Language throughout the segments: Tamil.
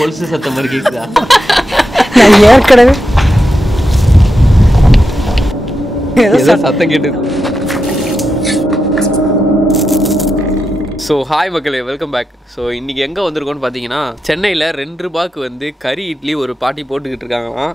கொலுசு சத்தம் மாதிரி கேக்குதா? நான் ஏற்கனவே ஏதோ சத்தம். கேட்டுது. ஸோ ஹாய் மக்களே வெல்கம் பேக் ஸோ இன்னைக்கு எங்கே வந்திருக்கோம்னு பார்த்தீங்கன்னா சென்னையில் ரெண்டு ரூபாய்க்கு வந்து கறி இட்லி ஒரு பாட்டி போட்டுக்கிட்டு இருக்காங்களாம்.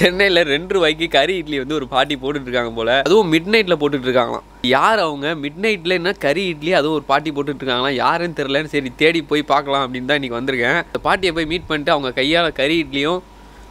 சென்னையில் ரெண்டு ரூபாய்க்கு கறி இட்லி வந்து ஒரு பாட்டி போட்டுட்டு இருக்காங்க போல. அதுவும் மிட் நைட்டில் போட்டுட்டு இருக்காங்களாம். யார் அவங்க? மிட் நைட்டில் என்ன கறி இட்லி அதுவும் ஒரு பாட்டி போட்டுட்டு இருக்காங்களாம் யாருன்னு தெரிலன்னு சரி தேடி போய் பார்க்கலாம் அப்படின்னு தான் இன்னைக்கு வந்திருக்கேன். அந்த பாட்டியை போய் மீட் பண்ணிட்டு அவங்க கையால் கறி இட்லியும்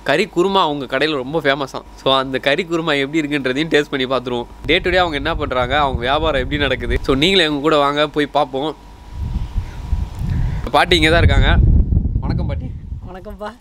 கறி குருமா அவங்க கடையில் ரொம்ப ஃபேமஸாம் ஸோ அந்த கறி குருமா எப்படி இருக்குன்றதையும் டேஸ்ட் பண்ணி பார்த்துருவோம். டே டு டே அவங்க என்ன பண்ணுறாங்க அவங்க வியாபாரம் எப்படி நடக்குது? ஸோ நீங்களே எங்க கூட வாங்க போய் பார்ப்போம். பாட்டி இங்கே தான் இருக்காங்க. வணக்கம் பாட்டி. வணக்கம்ப்பா.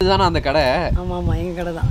இதுதானே அந்த கடை? ஆமாம் ஆமாம் எங்கள் கடை தான்?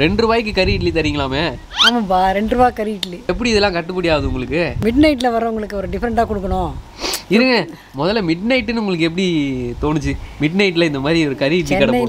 ரெண்டு ரூபாய்க்கு கறி இட்லி தரீங்களாமே? ஆமாப்பா ரெண்டு ரூபா கறி இட்லி. எப்படி இதெல்லாம் கட்டுப்படி ஆகுது உங்களுக்கு? மிட் நைட்டில் வரவங்களுக்கு ஒரு டிஃப்ரெண்ட்டாக கொடுக்கணும். இருங்க முதல்ல மிட் நைட்டுன்னு உங்களுக்கு எப்படி தோணுச்சு? மிட் நைட்டில் இந்த மாதிரி ஒரு கறி இட்லி கடை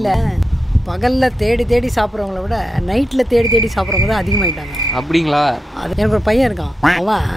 பகலில் தேடி தேடி சாப்பிட்றவங்கள விட நைட்டில் தேடி தேடி சாப்பிட்றவங்க தான் அதிகமாயிட்டாங்க. அப்படிங்களா? அது எனக்கு ஒரு பையன் இருக்கான். அவன்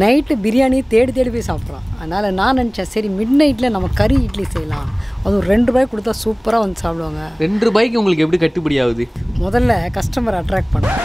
நைட்டு பிரியாணி தேடி தேடி போய் சாப்பிட்றான் அதனால் நான் நினச்சேன் சரி மிட் நைட்டில் நம்ம கறி இட்லி செய்யலாம். அதுவும் ரெண்டு ரூபாய் கொடுத்தா சூப்பராக வந்து சாப்பிடுவாங்க. ரெண்டு ரூபாய்க்கு உங்களுக்கு எப்படி கட்டுப்படி ஆகுது? முதல்ல கஸ்டமர் அட்ராக்ட் பண்ணேன்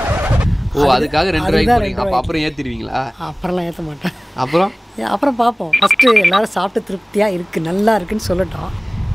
ஓ அதுக்காக ரெண்டு ரூபாய்க்கு அப்போ அப்புறம் ஏற்றிடுவீங்களா அப்புறம்லாம் ஏற்ற மாட்டேன். அப்புறம்? அப்புறம் பார்ப்போம் ஃபஸ்ட்டு எல்லாரும் சாப்பிட்டு திருப்தியாக இருக்குது நல்லா இருக்குன்னு சொல்லட்டும்.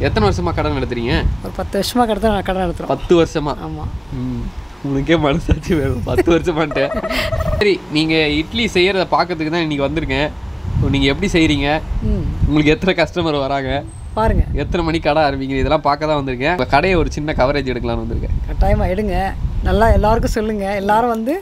எத்தனை வருஷமா கடை நடத்துறீங்க? ஒரு பத்து வருஷமாக கடை நான் கடை நடத்துகிறோம் பத்து வருஷமா? ஆமாம் ம். உனக்கே மனசாட்சி வேணும். பத்து வருஷமான்ட்டேன் சரி நீங்கள் இட்லி செய்கிறத பார்க்கறதுக்கு தான் இன்னைக்கு வந்திருக்கேன். இப்போ நீங்கள் எப்படி செய்கிறீங்க உங்களுக்கு எத்தனை கஸ்டமர் வராங்க? பாருங்கள் எத்தனை மணிக்கு கடை ஆரம்பிக்கிறீங்க இதெல்லாம் பார்க்க தான் வந்திருக்கேன். உங்கள் கடையை ஒரு சின்ன கவரேஜ் எடுக்கலாம்னு வந்திருக்கேன். கட்டாயமாக எடுங்க. நல்லா எல்லாருக்கும் சொல்லுங்கள் எல்லாரும் வந்து.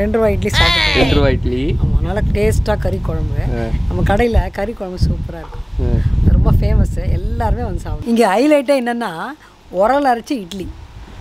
ரெண்டு ரூபாய் இட்லி சாப்பிட்டு ரெண்டு ரூபாய் இட்லி. ஆமாம் நல்லா டேஸ்ட்டாக கறி குழம்பு. நம்ம கடையில் கறி குழம்பு சூப்பராக இருக்கும். ரொம்ப ஃபேமஸ்ஸு எல்லாருமே வந்து சாப்பிடும் இங்கே ஹைலைட்டே என்னென்னா உரல் அரைச்சி இட்லி.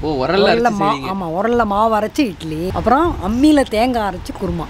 ஓ உரல்ல ஆமாம் உரல்ல மாவு அரைச்சி இட்லி. அப்புறம் அம்மியில் தேங்காய் அரைச்சி குருமா.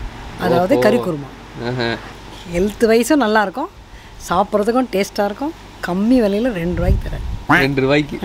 அதாவது கறி குருமா. ஹெல்த் வைஸும் நல்லாயிருக்கும் சாப்பிட்றதுக்கும் டேஸ்ட்டாக இருக்கும். கம்மி விலையில் ரெண்டு ரூபாய்க்கு தரேன். ரெண்டு ரூபாய்க்கு?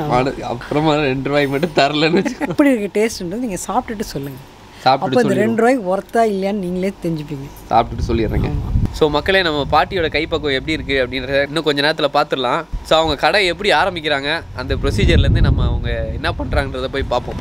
அப்புறமா ரெண்டு ரூபாய்க்கு மட்டும் தரலன்னு எப்படி இருக்க டேஸ்ட்டுன்றது நீங்கள் சாப்பிட்டுட்டு சொல்லுங்கள் அப்போ இந்த ரெண்டு ரூபாய்க்கு ஒர்த்தா இல்லையான்னு நீங்களே தெரிஞ்சுப்பீங்க. சாப்பிட்டுட்டு சொல்லிடுறேங்க. ஸோ மக்களே நம்ம பாட்டியோட கைப்பக்குவம் எப்படி இருக்குது அப்படின்றத இன்னும் கொஞ்ச நேரத்தில் பார்த்துடலாம் ஸோ அவங்க கடை எப்படி ஆரம்பிக்கிறாங்க? அந்த ப்ரொசீஜர்லேருந்து நம்ம அவங்க என்ன பண்ணுறாங்கன்றத போய் பார்ப்போம்.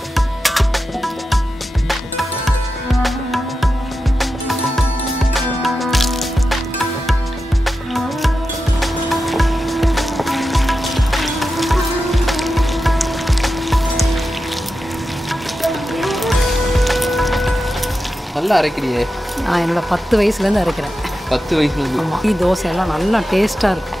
நல்லா அரைக்கிறியே. நான் என்னோட பத்து வயசுலேருந்து அரைக்கிறேன். பத்து வயசுல இருந்து ஆமாம் தோசை எல்லாம் நல்லா டேஸ்ட்டாக இருக்கும்.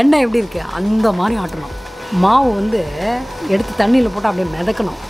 வெண்ணெய் எப்படி இருக்கு? அந்த மாதிரி ஆட்டணும். மாவு வந்து எடுத்து தண்ணியில் போட்டு அப்படியே மிதக்கணும்.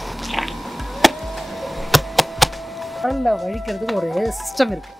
கடலில் வழிக்கிறதுக்கு ஒரு சிஸ்டம் இருக்கு.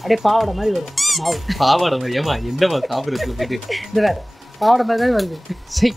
அப்படியே பாவாடை மாதிரி வரும் மாவு. பாவாடை மாதிரியாமா என்னமா சாப்பிட்றதுல போயிட்டு இது வேற பாவாடை மாதிரி தான் வருது. சரி.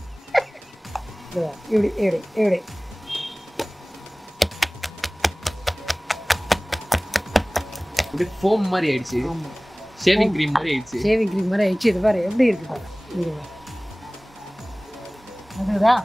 இப்படி இப்படி இப்படி. அப்படியே ஃபோம் மாதிரி ஆயிடுச்சு. ஷேவிங் க்ரீம் மாதிரி ஆயிடுச்சு. ஷேவிங் க்ரீம் மாதிரி ஆயிடுச்சு. இது பாரு எப்படி இருக்கு பாரு. அதுதா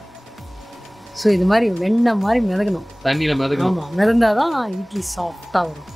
ஸோ இது மாதிரி வெண்ணெய் மாதிரி மிதக்கணும். தண்ணியில மிதக்கணும். ஆமாம் மிதந்தாதான் இட்லி சாஃப்டாக வரும்.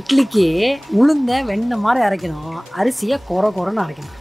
இட்லிக்கு உளுந்த வெண்ணெய் மாதிரி அரைக்கணும். அரிசியை குறை குறைன்னு அரைக்கணும்.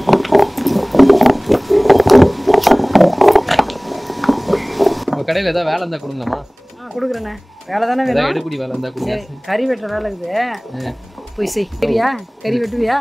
உங்க கடையில ஏதாவது வேலை இருந்தா கொடுங்கம்மா. ஆ கொடுக்குறேண்ணே. வேலை தானே வேணும்? எடுபடி வேலை இருந்தா சரி, கறி வெட்டுற வேலை இருக்குது போய் செய். சரியா? கறி வெட்டுவியா?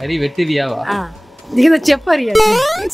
கறி வெட்டுவியாவா நீங்க செப்பாரியா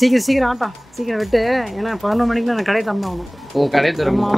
சீக்கிரம் சீக்கிரம் ஆட்டம் சீக்கிரம் விட்டு. ஏன்னா பதினொரு மணிக்கு நான் கடை தந்தாகணும் ஓ கடை திறமா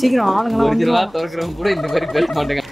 சீக்கிரம் ஆளுங்களாம் கூட இந்த மாதிரி பேச மாட்டேங்க.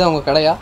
இதுதான் உங்கள் கடையா?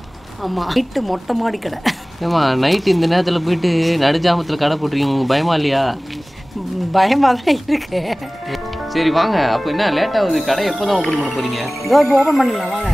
ஆமாம் நைட்டு மொட்டை மாடி கடை. ஏம்மா நைட்டு இந்த நேரத்தில் போயிட்டு நடுஜாமத்தில் கடை போட்டிருக்கீங்க உங்களுக்கு பயமா இல்லையா? பயமாக தான் இருக்கு. சரி வாங்க. அப்போ என்ன லேட் ஆகுது. கடை எப்போ தான் ஓப்பன் பண்ண போகிறீங்க இதோ இப்போ ஓப்பன் பண்ணிடலாம் வாங்க.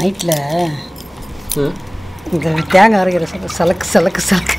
நைட்டில் இந்த தேங்காய் அரைக்கிற சல- சலக்கு சலக்கு சலக்கு.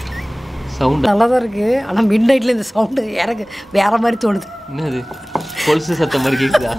சவுண்ட். நல்லா தான் இருக்குது ஆனால் மிட் நைட்டில் இந்த சவுண்டு எனக்கு வேற மாதிரி தோணுது. என்னது? கொலுசு சத்தம் மாதிரி கேக்குதா?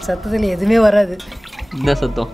சத்தத்தில் எதுவுமே வராது. என்ன சத்தம்?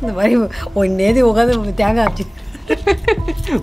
இந்த மாதிரி ஒரு நேதி உட்காந்து தேங்காய் அரைச்சி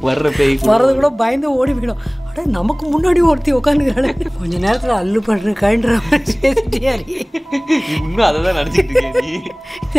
வர்ற பேய் கூட. வர்றது கூட பயந்து ஓடி போயிடும். அட நமக்கு முன்னாடி ஒருத்தி உட்காந்துக்கிறாள் கொஞ்ச நேரத்தில் அல்லு பண்ணுற கழுன்ற இன்னும் அதை தான் நினச்சிட்டு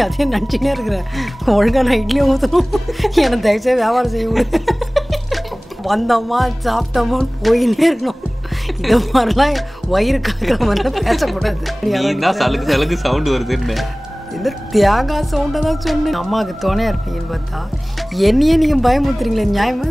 அதே நினச்சினே இருக்கிறேன் ஒழுங்கா நான் இட்லியை ஊற்றணும் எனக்கு தயவுசெய்து வியாபாரம் செய்ய விடு. வந்தோமா சாப்பிட்டோமான்னு போயின்னே இருக்கணும். இது மாதிரிலாம் வயிறு காக்கிற மாதிரிலாம் பேசக்கூடாது. சலுக்கு சலுக்கு சவுண்டு வருதுன்னு. இந்த தேங்காய் சவுண்டை தான் சொன்னேன். அம்மாவுக்கு துணையாக இருப்பீங்கன்னு பார்த்தா என்னையே நீங்கள் பயமுத்துறீங்களே நியாயமா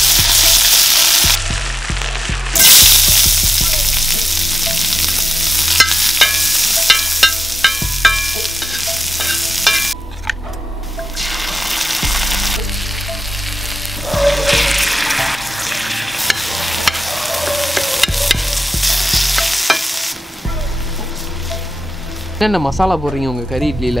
என்னென்ன மசாலா போடுறீங்க உங்கள் கறி இட்லியில்?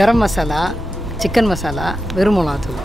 கரம் மசாலா சிக்கன் மசாலா வெறும் மிளகாத்தூள்.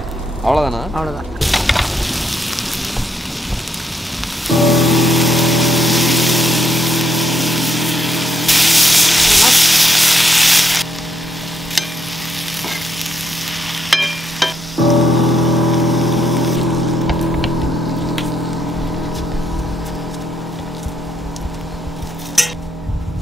அவ்வளோதானா அவ்வளோதான்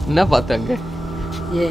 என்ன பார்த்தாங்க? ஏ.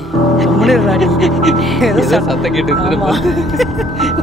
ஏதோ சத்தம் கேட்டு.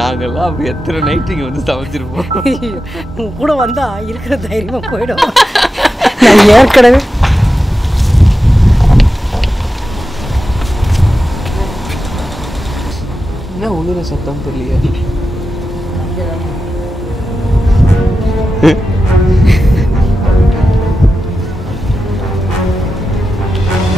நாங்கெல்லாம் அப்போ எத்தனை நைட்டு இங்கே வந்து சமைச்சிருப்போம்? கூட வந்தா இருக்கிற தைரியமா போயிடும். நான் ஏற்கனவே என்ன உழுற சத்தம் தெரியலையே.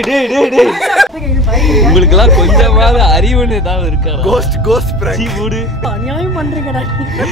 டேய் டேய் டேய் டேய். உங்களுக்கெல்லாம் கொஞ்சமாவது அறிவுன்னு ஏதாவது இருக்கா? கோஸ்ட் கோஸ்ட் சீ மூடு. அநியாயம் பண்றீங்கடா.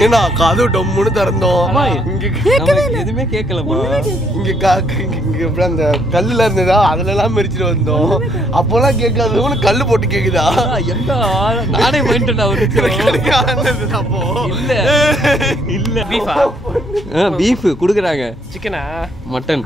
ஏன்னா கதவு டம்முன்னு திறந்தோம். எதுவுமே கேட்கலமா இங்க கா- இங்க அந்த கல்லுல இருந்ததா? அதுல எல்லாம் மெரிச்சிட்டு வந்தோம் அப்போலாம் கேட்காது. உனக்கு கல்லு போட்டு கேக்குதா? எந்த ஆள- நானே மைண்ட் ஒரு ஆனது அப்போ. இல்ல. இல்ல. பீஃபா பீஃப் குடுக்குறாங்க. சிக்கனா மட்டன்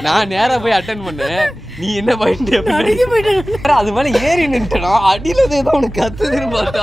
நான் நேரா போய் அட்டன் பண்ணேன். நீ என்ன பண்ணிட்டு போயிட்டேன். அது மேல ஏறி நின்ட்டனா அடியில ஏதோ உனக்கு கத்துதுன்னு பார்த்தா.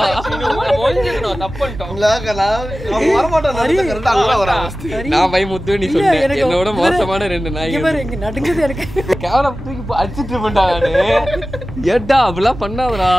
நான் பயமுத்து நீ சொன்ன எனக்கு என்னோட மோசமான ரெண்டு இங்க நாய்கள் பாரு இங்க நடுங்குது எனக்கு. கேவலம் தூக்கி போ- அடிச்சிட்டு இருப்பேன்டானு ஏட்டா அப்படிலாம் பண்ணாதடா.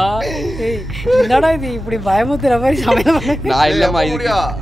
ஏய், என்னடா இது? இப்படி பயமுத்துற மாதிரி நான் இல்லம்மா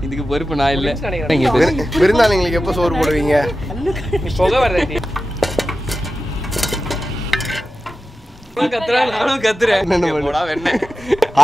இதுக்கு பொறுப்பு நான் இல்ல. விருந்தாளிங்களுக்கு எப்போ சோறு போடுவீங்க.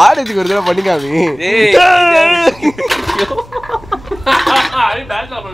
ஆடுறதுக்கு ஒரு தடவை பண்ணிக்காமி? டேய்,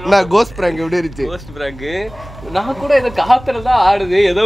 நான் கோஸ்ட் பிராங்க் எப்படி இருந்துச்சு. நான் கூட ஏதோ காத்துல தான் ஆடுது ஏதோ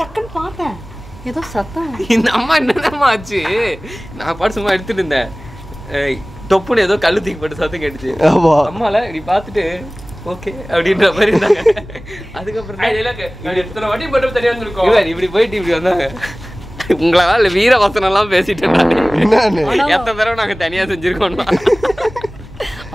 டக்குன்னு பார்த்தேன். ஏதோ சத்தம். இந்த அம்மா என்னதாம்மா ஆச்சு? நான் பாட்டு சும்மா எடுத்துட்டு இருந்தேன். ஏய், டொப்புன்னு ஏதோ கல்லு தூக்கி போட்டு சத்தம் கேட்டுச்சு. ஆமா. அம்மால இப்படி பார்த்துட்டு ஓகே அப்படின்ற மாதிரி இருந்தாங்க. அதுக்கப்புறம் இவர் இப்படி போயிட்டு இப்படி வந்தாங்க. உங்களால வீர வசனம் எல்லாம் பேசிட்டேன் நானு. என்னன்னு? எத்தனை தடவை நாங்க தனியா செஞ்சிருக்கோம்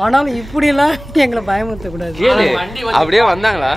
ஆனாலும் இப்படியெல்லாம் எங்களை பயமுத்தக்கூடாது கேளு அப்படியே வந்தாங்களா?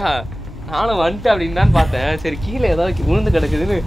நானும் வந்துட்டு அப்படின்னு தான் பார்த்தேன். சரி கீழே ஏதாவது விழுந்து கிடக்குதுன்னு.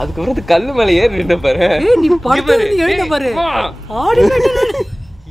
அதுக்கப்புறம் அது கல்லு மேல ஏறி நின்ன பாரு. ஏய், நீ பாரு. பாரு.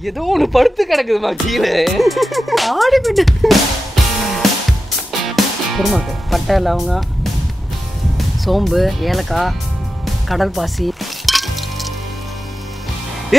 ஏதோ ஒண்ணு படுத்து கிடக்குதுமா கீழே. ஆடி போயிட்டேன் குருமாக்கு பட்டை லவங்கம் சோம்பு ஏலக்காய் கடல் பாசி.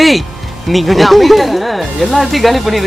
ஏய் நீ கொஞ்சம். எல்லாத்தையும் காலி பண்ணி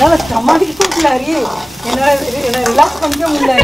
என்னால் சமாளிக்க முடியல அரி என்னால் என்ன ரிலாக்ஸ் பண்ணிக்க முடியல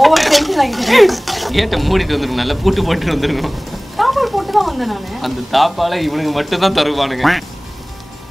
ஓவர் டென்ஷன் ஆகிட்டேன் கேட்டை மூடிட்டு வந்துருங்க. நல்லா பூட்டு போட்டு வந்துருக்கணும் சாப்பாடு போட்டு தான் வந்தேன் நான். அந்த தாப்பால இவனுங்க மட்டும் தான் தருவானுங்க.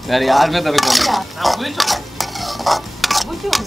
வேற யாருமே தருவாங்க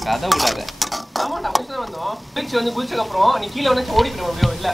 கதை விடாத. ஆமா நான் குளிச்சு வந்தோம். குளிச்சு வந்து குளிச்சதுக்கு அப்புறம் நீ கீழே வந்து ஓடி அப்படியோ இல்ல.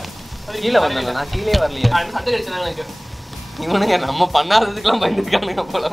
அது கீழே வந்தேன் நான் கீழே வரலையே. அந்த சட்டை கடிச்சா எனக்கு இவனுங்க நம்ம பண்ணாததுக்கெல்லாம் பயந்துருக்கானுங்க போல.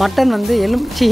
மட்டன் வந்து எலுமிச்சி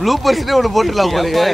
ப்ளூ பர்ஸ்னே ஒன்று போட்டுடலாம் போலயே.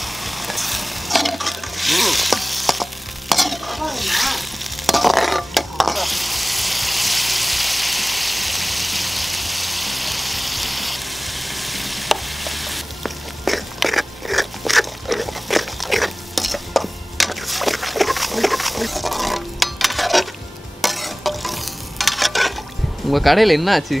இப்படி இந்த அவ்வளவுதான் எல்லாம். உங்க கடையில என்ன ஆச்சு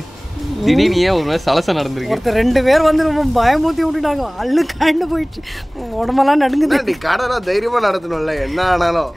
திடீர்னு ஏன் ஒரு மாதிரி சலசம் நடந்திருக்கு? ஒருத்தர் ரெண்டு பேர் வந்து ரொம்ப பயமூத்தி விட்டுட்டாங்க. அள்ளு காண்டு போயிடுச்சு. உடம்பெல்லாம் நடுங்குது. நீ கடை தைரியமா நடத்தணும்ல? என்ன ஆனாலும்.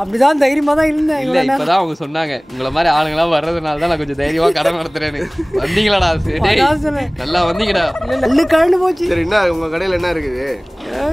அப்படிதான் தைரியமா தான் இருந்தேன். இல்ல இப்பதான் அவங்க சொன்னாங்க உங்களை மாதிரி ஆளுங்களாம் வர்றதுனால தான் நான் கொஞ்சம் தைரியமா கடை நடத்துறேன்னு. வந்தீங்களாடா சரி. நல்லா வந்தீங்கடா. அள்ளு காண்டு போச்சு. சரி என்ன உங்க கடையில என்ன இருக்குது?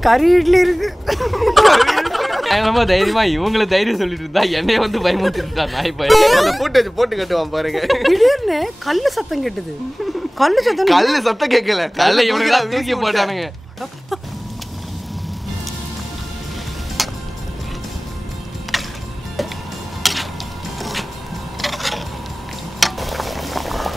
கறி இட்லி இருக்கு. ரொம்ப தைரியமா இவங்கள தைரியம் சொல்லிட்டு இருந்தா என்னைய வந்து பயமுறுத்திட்டு இருந்தா நாய் பையன் பூட்டு வச்சு போட்டு கட்டுவான் பாருங்க. திடீர்னு கல்லு சத்தம் கேட்டுது. கல்லு சத்தம் கல்லு சத்தம் கேட்கல. கல்ல இவனுக்கு தான் தூக்கி போட்டானுங்க.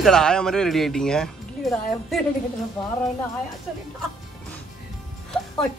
இட்லி கடை ஆயா மாதிரியே ரெடி ஆயிட்டீங்க இட்லி கடை ஆயா பேர் எடுக்கிட்டு பாருன்னு ஆயா சொல்லிட்டான்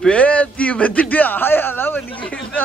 பேத்தி பெத்துட்டு ஆயாலாம் நீங்க என்ன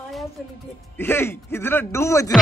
ஆயா சொல்லிட்டு? ஏய் இதுல டூ வச்சு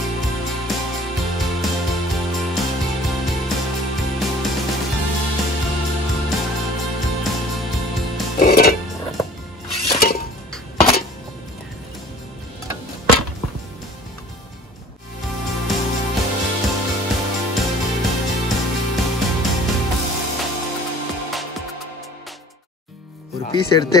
ஒரு பீஸ் எடுத்து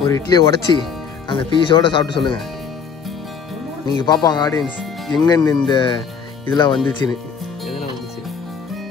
ஒரு இட்லியை உடைச்சி அந்த பீஸோட சாப்பிட்டு சொல்லுங்க. நீங்க பாப்பாங்க ஆடியன்ஸ் எங்கன்னு இந்த இதெல்லாம் வந்துச்சுன்னு.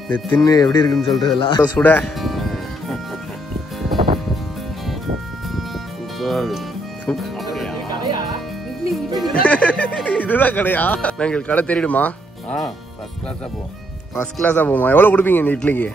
இந்த தின்னு எப்படி இருக்குன்னு சொல்றதெல்லாம். சுட இதுதான் கடையா? நாங்கள் கடை தெரியுமா ஆ ஃபர்ஸ்ட் கிளாஸாக போவோம். ஃபர்ஸ்ட் கிளாஸா போமா எவ்வளவு கொடுப்பீங்க இந்த இட்லிக்கு?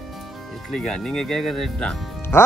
இட்லிக்கா? நீங்கள் கேட்குற ரேட் தான். ஆ?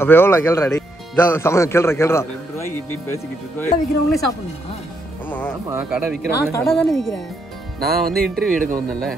அப்ப எவ்வளவு? கேள்றா டேய். இதான் சமயம் கேள்றா கேள்றா. ரெண்டு ரூபாய்க்கு இட்லி பேசிக்கிட்டு இருக்கோம். விற்கிறவங்களே சாப்பிடணுமா? ஆமா. ஆமா கடை நான் விற்கிறவங்க கடை தானே விற்கிறேன் நான் வந்து இன்டர்வியூ எடுக்க வந்தேன்ல.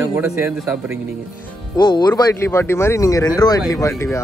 என் கூட சேர்ந்து சாப்பிட்றீங்க நீங்க. ஓ ஒரு ரூபாய் இட்லி பாட்டி மாதிரி நீங்க ரெண்டு ரூபாய் இட்லி பாட்டியா?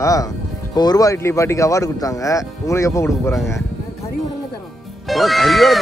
இப்போ ஒரு ரூபாய் இட்லி பாட்டிக்கு அவார்டு கொடுத்தாங்க. உங்களுக்கு எப்போ கொடுக்க போறாங்க? கையோட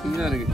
சீனா இருக்கு.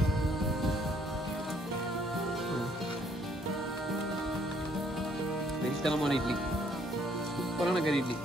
வெறித்தனமான இட்லி. சூப்பரான கறி இட்லி.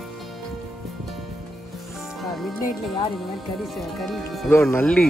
மிட் நைட்டில் யார் இந்த மாதிரி கறி கறி இதோ நல்லி.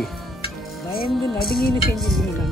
பயந்து நடுங்கின்னு செஞ்சிருக்கீங்க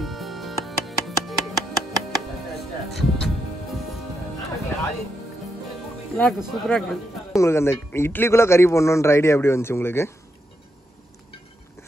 நான் சூப்பராக உங்களுக்கு அந்த இட்லிக்குள்ள கறி போடணுன்ற ஐடியா எப்படி வந்துச்சு உங்களுக்கு?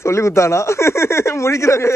சொல்லி குத்தானா? முடிக்கிறாங்க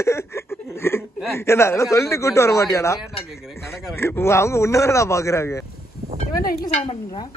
ஏன்னா அதெல்லாம் சொல்லிட்டு கூட்டு வர மாட்டியாடா? அவங்க உன்னதானே நான் இட்லி சாப்பிட காய் பண்ணிட்டு இரு தோசை இப்போ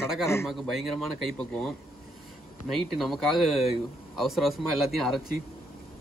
கடைக்கார அம்மாவுக்கு பயங்கரமான கைப்பக்குவம். நைட்டு நமக்காக அவசர அவசரமா எல்லாத்தையும் அரைச்சி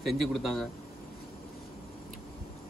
செஞ்சு கொடுத்தாங்க.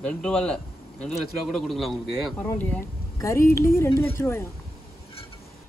ரெண்டு ரூபா இல்ல. ரெண்டு லட்ச ரூபா கூட கொடுக்கலாம் உங்களுக்கு. பரவாயில்லையே. கறி இட்லிக்கு ரெண்டு லட்ச ரூபாயா?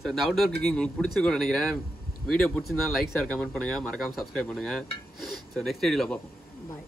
ஸோ இந்த அவுட்டோர் குக்கிங் உங்களுக்கு பிடிச்சிருக்கும்னு நினைக்கிறேன். வீடியோ பிடிச்சிருந்தா லைக் ஷேர் கமெண்ட் பண்ணுங்க. மறக்காம சப்ஸ்கிரைப் பண்ணுங்க. ஸோ நெக்ஸ்ட் வீடியோவில் பார்ப்போம். பாய்